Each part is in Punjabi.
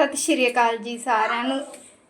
ਸਤਿ ਸ਼੍ਰੀ ਅਕਾਲ ਜੀ ਸਾਰਿਆਂ ਨੂੰ।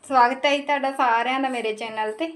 ਸਵਾਗਤ ਹੈ ਜੀ ਤੁਹਾਡਾ ਸਾਰਿਆਂ ਦਾ ਮੇਰੇ ਚੈਨਲ ਤੇ।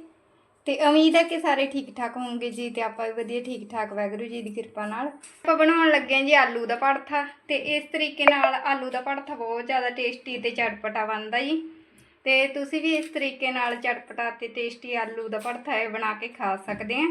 ਤੇ ਉਮੀਦ ਹੈ ਕਿ ਸਾਰੇ ਠੀਕ ਠਾਕ ਹੋਵੋਗੇ ਜੀ ਤੇ ਆਪਾਂ ਵੀ ਵਧੀਆ ਠੀਕ ਠਾਕ ਵਾਹਿਗੁਰੂ ਜੀ ਦੀ ਕਿਰਪਾ ਨਾਲ। ਆਪਾਂ ਬਣਾਉਣ ਲੱਗੇ ਹਾਂ ਜੀ ਆਲੂ ਦਾ ਭੜਥਾ ਤੇ ਇਸ ਤਰੀਕੇ ਨਾਲ ਆਲੂ ਦਾ ਭੜਥਾ ਬਹੁਤ ਜ਼ਿਆਦਾ ਟੇਸਟੀ ਤੇ ਚਟਪਟਾ ਬਣਦਾ ਜੀ। ਤੇ ਤੁਸੀਂ ਵੀ ਇਸ ਤਰੀਕੇ ਨਾਲ ਚਟਪਟਾ ਤੇ ਟੇਸਟੀ ਆਲੂ ਦਾ ਭੜਥਾ ਇਹ ਬਣਾ ਕੇ ਖਾ ਸਕਦੇ ਆ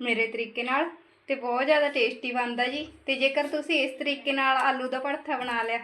ਮੇਰੇ ਤਰੀਕੇ ਨਾਲ। ਤੇ ਬਹੁਤ ਜ਼ਿਆਦਾ ਟੇਸਟੀ ਬਣਦਾ ਜੀ। ਤੇ ਜੇਕਰ ਤੁਸੀਂ ਇਸ ਤਰੀਕੇ ਨਾਲ ਆਲੂ ਦਾ ਭੜਥਾ ਬਣਾ ਲਿਆ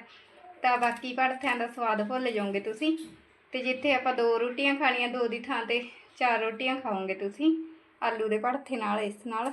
ਤਾਂ ਬਾਕੀ ਭੜਥਿਆਂ ਦਾ ਸਵਾਦ ਭੁੱਲ ਜਾਓਗੇ ਤੁਸੀਂ। ਤੇ ਜਿੱਥੇ ਆਪਾਂ ਦੋ ਰੋਟੀਆਂ ਖਾਣੀਆਂ, ਦੋ ਦੀ ਥਾਂ ਤੇ ਚਾਰ ਰੋਟੀਆਂ ਖਾਓਗੇ ਤੁਸੀਂ, ਆਲੂ ਦੇ ਭੜਥੇ ਨਾਲ, ਇਸ ਨਾਲ।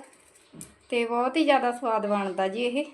ਤੇ ਬਹੁਤ ਹੀ ਜ਼ਿਆਦਾ ਸਵਾਦ ਬਣਦਾ ਜੀ ਇਹ।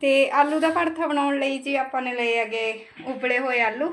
ਤੇ ਆਲੂ ਦਾ ਭੜਥਾ ਬਣਾਉਣ ਲਈ ਜੀ ਆਪਾਂ ਨੇ ਲਏ ਹੈਗੇ ਉਬਲੇ ਹੋਏ ਆਲੂ।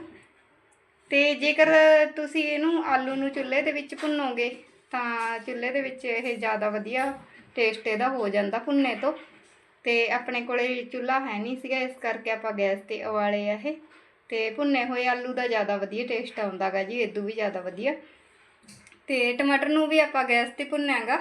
ਤੇ ਜੇਕਰ ਤੁਸੀਂ ਇਹਨੂੰ ਆਲੂ ਨੂੰ ਚੁੱਲ੍ਹੇ ਦੇ ਵਿੱਚ ਭੁੰਨੋਗੇ, ਤਾਂ ਚੁੱਲ੍ਹੇ ਦੇ ਵਿੱਚ ਇਹ ਜ਼ਿਆਦਾ ਵਧੀਆ ਟੇਸਟ ਇਹਦਾ ਹੋ ਜਾਂਦਾ ਭੁੰਨੇ ਤੋਂ। ਤੇ ਆਪਣੇ ਕੋਲੇ ਚੁੱਲ੍ਹਾ ਹੈ ਨਹੀਂ ਸੀਗਾ, ਇਸ ਕਰਕੇ ਆਪਾਂ ਗੈਸ ਤੇ ਉਬਾਲੇ ਆ ਇਹ। ਤੇ ਭੁੰਨੇ ਹੋਏ ਆਲੂ ਦਾ ਜ਼ਿਆਦਾ ਵਧੀਆ ਟੇਸਟ ਆਉਂਦਾਗਾ ਜੀ ਇਦੋਂ ਵੀ ਜ਼ਿਆਦਾ ਵਧੀਆ। ਤੇ ਟਮਾਟਰ ਨੂੰ ਵੀ ਆਪਾਂ ਗੈਸ ਤੇ ਭੁੰਨਾਂਗਾ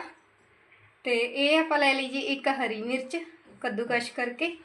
ਤੇ ਇਹ ਆਪਾਂ ਲੈ ਲਈ ਜੀ ਇੱਕ ਹਰੀ ਮਿਰਚ ਕੱਦੂਕਸ਼ ਕਰਕੇ।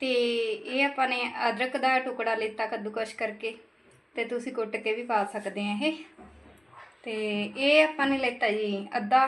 ਤੇ ਇਹ ਆਪਾਂ ਨੇ ਅਦਰਕ ਦਾ ਟੁਕੜਾ ਲਿੱਤਾ ਕੱਦੂਕਸ਼ ਕਰਕੇ। ਤੇ ਤੁਸੀਂ ਕੁੱਟ ਕੇ ਵੀ ਪਾ ਸਕਦੇ ਆ ਇਹ। ਤੇ ਇਹ ਆਪਾਂ ਨੇ ਲੈਤਾ ਜੀ, ਅੱਧਾ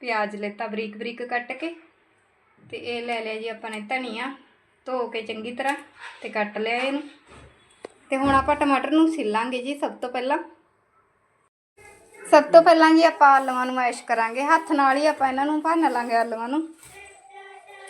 ਪਿਆਜ਼ ਲਿੱਤਾ ਬਰੀਕ ਬਰੀਕ ਕੱਟ ਕੇ। ਤੇ ਇਹ ਲੈ ਲਿਆ ਜੀ ਆਪਾਂ ਨੇ ਧਨੀਆ, ਧੋ ਕੇ ਚੰਗੀ ਤਰ੍ਹਾਂ ਤੇ ਕੱਟ ਲਿਆ ਇਹਨੂੰ। ਤੇ ਹੁਣ ਆਪਾਂ ਟਮਾਟਰ ਨੂੰ ਸਿੱਲਾਂਗੇ ਜੀ ਸਭ ਤੋਂ ਪਹਿਲਾਂ। ਸਭ ਤੋਂ ਪਹਿਲਾਂ ਜੀ ਆਪਾਂ ਆਲੂਆਂ ਨੂੰ ਮੈਸ਼ ਕਰਾਂਗੇ। ਹੱਥ ਨਾਲ ਹੀ ਆਪਾਂ ਇਹਨਾਂ ਨੂੰ ਭੰਨ ਲਾਂਗੇ ਆਲੂਆਂ ਨੂੰ।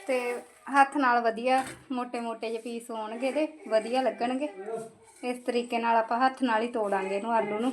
ਤੇ ਹੱਥ ਨਾਲ ਵਧੀਆ ਮੋٹے-ਮੋٹے ਜਿਹੇ ਪੀਸ ਹੋਣਗੇ ਤੇ ਵਧੀਆ ਲੱਗਣਗੇ। ਇਸ ਤਰੀਕੇ ਨਾਲ ਆਪਾਂ ਹੱਥ ਨਾਲ ਹੀ ਤੋੜਾਂਗੇ ਇਹਨੂੰ ਆਲੂ ਨੂੰ।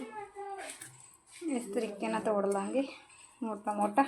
ਇਸ ਤਰੀਕੇ ਨਾਲ ਤੋੜ ਲਾਂਗੇ ਮੋਟਾ-ਮੋਟਾ।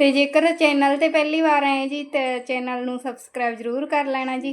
ਤੇ ਜੇਕਰ ਚੈਨਲ ਤੇ ਪਹਿਲੀ ਵਾਰ ਆਏ ਜੀ, ਤੇ ਚੈਨਲ ਨੂੰ ਸਬਸਕ੍ਰਾਈਬ ਜ਼ਰੂਰ ਕਰ ਲੈਣਾ ਜੀ।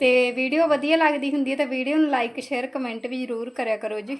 ਤੇ ਵੀਡੀਓ ਵਧੀਆ ਲੱਗਦੀ ਹੁੰਦੀ ਹੈ, ਤਾਂ ਵੀਡੀਓ ਨੂੰ ਲਾਈਕ ਸ਼ੇਅਰ ਕਮੈਂਟ ਵੀ ਜ਼ਰੂਰ ਕਰਿਆ ਕਰੋ ਜੀ।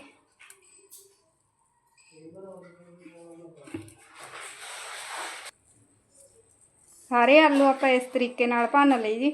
ਸਾਰੇ ਆਲੂ ਆਪਾਂ ਇਸ ਤਰੀਕੇ ਨਾਲ ਭੰਨ ਲਈ ਜੀ।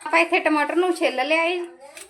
ਆਪਾਂ ਇੱਥੇ ਟਮਾਟਰ ਨੂੰ ਛਿੱਲ ਲਿਆ ਜੀ,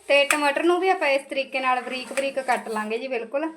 ਤੇ ਟਮਾਟਰ ਨੂੰ ਵੀ ਆਪਾਂ ਇਸ ਤਰੀਕੇ ਨਾਲ ਬਰੀਕ ਬਰੀਕ ਕੱਟ ਲਾਂਗੇ ਜੀ, ਬਿਲਕੁਲ।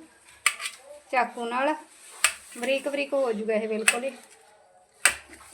ਚਾਕੂ ਨਾਲ ਬਰੀਕ ਬਰੀਕ ਹੋ ਜੂਗਾ ਇਹ, ਬਿਲਕੁਲ ਹੀ।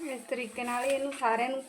ਇਸ ਤਰੀਕੇ ਨਾਲ ਇਹਨੂੰ ਸਾਰਿਆਂ ਨੂੰ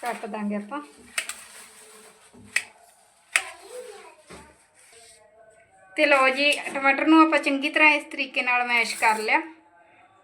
ਕੱਟ ਦਾਂਗੇ ਆਪਾਂ। ਤੇ ਲਓ ਜੀ, ਟਮਾਟਰ ਨੂੰ ਆਪਾਂ ਚੰਗੀ ਤਰ੍ਹਾਂ ਇਸ ਤਰੀਕੇ ਨਾਲ ਮੈਸ਼ ਕਰ ਲਿਆ।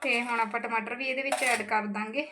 ਤੇ ਹੁਣ ਆਪਾਂ ਟਮਾਟਰ ਵੀ ਇਹਦੇ ਵਿੱਚ ਐਡ ਕਰ ਦਾਂਗੇ।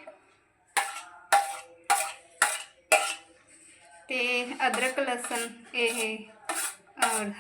ਤੇ ਅਦਰਕ, ਲਸਣ, ਇਹ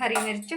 ਹਰੀ ਮਿਰਚ।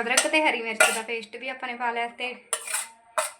ਅਦਰਕ ਤੇ ਹਰੀ ਮਿਰਚ ਦਾ ਪੇਸਟ ਵੀ ਆਪਾਂ ਨੇ ਪਾ ਲਿਆ ਤੇ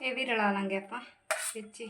ਇਹ ਵੀ ਰਲਾ ਲਾਂਗੇ ਆਪਾਂ। ਵਿੱਚ ਹੀ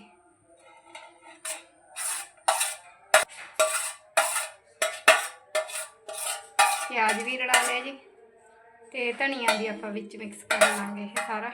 ਪਿਆਜ਼ ਵੀ ਰਲਾ ਲਿਆ ਜੀ ਤੇ ਧਨੀਆ ਵੀ ਆਪਾਂ ਵਿੱਚ ਮਿਕਸ ਕਰ ਲਾਂਗੇ ਇਹ ਸਾਰਾ।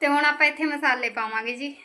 ਤੇ ਹੁਣ ਆਪਾਂ ਇੱਥੇ ਮਸਾਲੇ ਪਾਵਾਂਗੇ ਜੀ।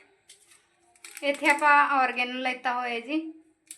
ਇੱਥੇ ਆਪਾਂ ਆਰਗੈਨੋ ਲੈਤਾ ਹੋਇਆ ਜੀ।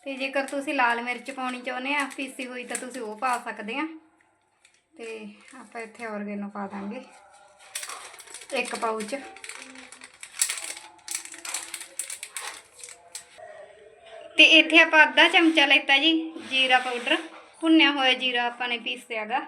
ਤੇ ਜੇਕਰ ਤੁਸੀਂ ਲਾਲ ਮਿਰਚ ਪਾਉਣੀ ਚਾਹੁੰਦੇ ਆ, ਪੀਸੀ ਹੋਈ ਤਾਂ ਤੁਸੀਂ ਉਹ ਪਾ ਸਕਦੇ ਆ। ਤੇ ਆਪਾਂ ਇੱਥੇ ਆਰਗੈਨੋ ਪਾ ਦਾਂਗੇ। ਇੱਕ ਪਾਊਚ। ਤੇ ਇੱਥੇ ਆਪਾਂ ਅੱਧਾ ਚਮਚਾ ਲੈਤਾ ਜੀ ਜੀਰਾ ਪਾਊਡਰ। ਭੁੰਨਿਆ ਹੋਇਆ ਜੀਰਾ ਆਪਾਂ ਨੇ ਪੀਸਿਆਗਾ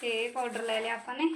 ਤੇ ਇਹ ਪਾਊਡਰ ਲੈ ਲਿਆ ਆਪਾਂ ਨੇ।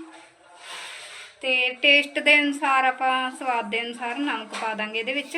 ਤੇ ਟੇਸਟ ਦੇ ਅਨੁਸਾਰ ਆਪਾਂ ਸਵਾਦ ਦੇ ਅਨੁਸਾਰ ਨਮਕ ਪਾ ਦਾਂਗੇ ਇਹਦੇ ਵਿੱਚ।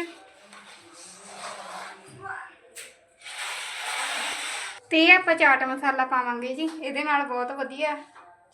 ਤੇ ਇਹ ਆਪਾਂ ਚਾਟ ਮਸਾਲਾ ਪਾਵਾਂਗੇ ਜੀ। ਇਹਦੇ ਨਾਲ ਬਹੁਤ ਵਧੀਆ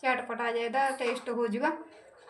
ਚਟਪਟਾ ਜਿਹਾ ਇਹਦਾ ਟੇਸਟ ਹੋ ਜਾਊਗਾ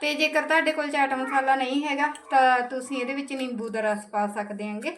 ਤੇ ਜੇਕਰ ਤੁਹਾਡੇ ਕੋਲ ਚਾਟ ਮਸਾਲਾ ਨਹੀਂ ਹੈਗਾ, ਤਾਂ ਤੁਸੀਂ ਇਹਦੇ ਵਿੱਚ ਨਿੰਬੂ ਦਾ ਰਸ ਪਾ ਸਕਦੇ ਆਂਗੇ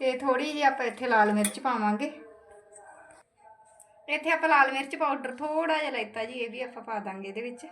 ਤੇ ਥੋੜੀ ਜਿਹੀ ਆਪਾਂ ਇੱਥੇ ਲਾਲ ਮਿਰਚ ਪਾਵਾਂਗੇ। ਇੱਥੇ ਆਪਾਂ ਲਾਲ ਮਿਰਚ ਪਾਊਡਰ ਥੋੜਾ ਜਿਹਾ ਲੈਤਾ ਜੀ, ਇਹ ਵੀ ਆਪਾਂ ਪਾ ਦਾਂਗੇ ਇਹਦੇ ਵਿੱਚ।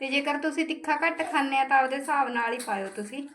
ਤੇ ਜੇਕਰ ਤੁਸੀਂ ਤਿੱਖਾ ਘੱਟ ਖਾਂਦੇ ਆ, ਤਾਂ ਉਹਦੇ ਹਿਸਾਬ ਨਾਲ ਹੀ ਪਾਇਓ ਤੁਸੀਂ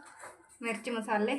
ਮਿਰਚ ਮਸਾਲੇ।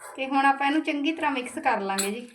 ਤੇ ਹੁਣ ਆਪਾਂ ਇਹਨੂੰ ਚੰਗੀ ਤਰ੍ਹਾਂ ਮਿਕਸ ਕਰ ਲਾਂਗੇ ਜੀ।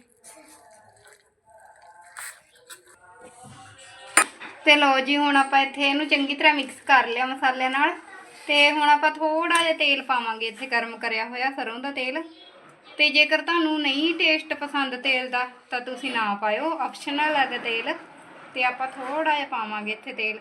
ਤੇ ਲਓ ਜੀ, ਹੁਣ ਆਪਾਂ ਇੱਥੇ ਇਹਨੂੰ ਚੰਗੀ ਤਰ੍ਹਾਂ ਮਿਕਸ ਕਰ ਲਿਆ ਮਸਾਲੇ ਨਾਲ। ਤੇ ਹੁਣ ਆਪਾਂ ਥੋੜਾ ਜਿਹਾ ਤੇਲ ਪਾਵਾਂਗੇ, ਇੱਥੇ ਗਰਮ ਕਰਿਆ ਹੋਇਆ ਸਰੋਂ ਦਾ ਤੇਲ। ਤੇ ਜੇਕਰ ਤੁਹਾਨੂੰ ਨਹੀਂ ਟੇਸਟ ਪਸੰਦ ਤੇਲ ਦਾ, ਤਾਂ ਤੁਸੀਂ ਨਾ ਪਾਇਓ ਆਪਸ਼ਨਲ ਹੈਗਾ ਤੇਲ। ਤੇ ਆਪਾਂ ਥੋੜਾ ਜਿਹਾ ਪਾਵਾਂਗੇ ਇੱਥੇ ਤੇਲ।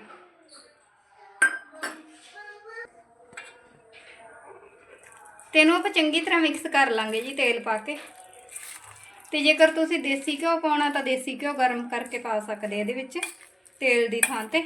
ਤੇ ਇਹਨੂੰ ਆਪਾਂ ਚੰਗੀ ਤਰ੍ਹਾਂ ਮਿਕਸ ਕਰ ਲਾਂਗੇ ਜੀ ਤੇਲ ਪਾ ਕੇ। ਤੇ ਜੇਕਰ ਤੁਸੀਂ ਦੇਸੀ ਘਿਓ ਪਾਉਣਾ, ਤਾਂ ਦੇਸੀ ਘਿਓ ਗਰਮ ਕਰਕੇ ਪਾ ਸਕਦੇ ਇਹਦੇ ਵਿੱਚ। ਤੇਲ ਦੀ ਥਾਂ ਤੇ।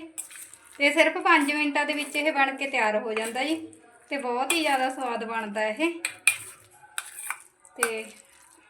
ਇਹ ਸਿਰਫ 5 ਮਿੰਟਾਂ ਦੇ ਵਿੱਚ ਇਹ ਬਣ ਕੇ ਤਿਆਰ ਹੋ ਜਾਂਦਾ ਜੀ। ਤੇ ਬਹੁਤ ਹੀ ਜ਼ਿਆਦਾ ਸਵਾਦ ਬਣਦਾ ਇਹ। ਤੇ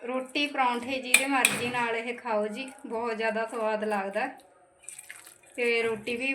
ਰੋਟੀ ਪਰੌਂਠੇ ਜਿਹਦੇ ਮਰਜ਼ੀ ਨਾਲ ਇਹ ਖਾਓ ਜੀ। ਬਹੁਤ ਜ਼ਿਆਦਾ ਸਵਾਦ ਲੱਗਦਾ। ਤੇ ਰੋਟੀ ਵੀ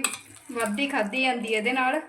ਵੱਧ ਹੀ ਖਾਧੀ ਜਾਂਦੀ ਇਹਦੇ ਨਾਲ।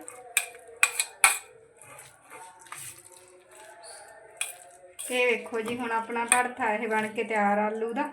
ਤੇ ਵੇਖੋ ਜੀ, ਹੁਣ ਆਪਣਾ ਭੜਥਾ ਇਹ ਬਣ ਕੇ ਤਿਆਰ ਆਲੂ ਦਾ।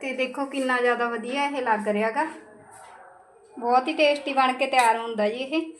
ਤੇ ਦੇਖੋ ਕਿੰਨਾ ਜ਼ਿਆਦਾ ਵਧੀਆ ਇਹ ਲੱਗ ਰਿਹਾਗਾ। ਬਹੁਤ ਹੀ ਟੇਸਟੀ ਬਣ ਕੇ ਤਿਆਰ ਹੁੰਦਾ ਜੀ ਇਹ।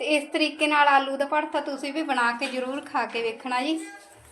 ਤੇ ਇਸ ਤਰੀਕੇ ਨਾਲ ਆਲੂ ਦਾ ਭੜਥਾ ਤੁਸੀਂ ਵੀ ਬਣਾ ਕੇ ਜ਼ਰੂਰ ਖਾ ਕੇ ਵੇਖਣਾ ਜੀ।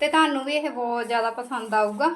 ਤੇ ਤੁਹਾਨੂੰ ਵੀ ਇਹ ਬਹੁਤ ਜ਼ਿਆਦਾ ਪਸੰਦ ਆਊਗਾ।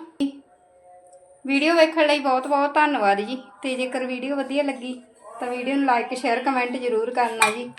ਵੀਡੀਓ ਵੇਖਣ ਲਈ ਬਹੁਤ ਬਹੁਤ ਧੰਨਵਾਦ ਜੀ। ਤੇ ਜੇਕਰ ਵੀਡੀਓ ਵਧੀਆ ਲੱਗੀ, ਤਾਂ ਵੀਡੀਓ ਨੂੰ ਲਾਈਕ ਸ਼ੇਅਰ ਕਮੈਂਟ ਜ਼ਰੂਰ ਕਰਨਾ ਜੀ।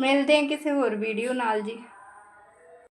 ਮਿਲਦੇ ਹਾਂ ਕਿਸੇ ਹੋਰ ਵੀਡੀਓ ਨਾਲ ਜੀ।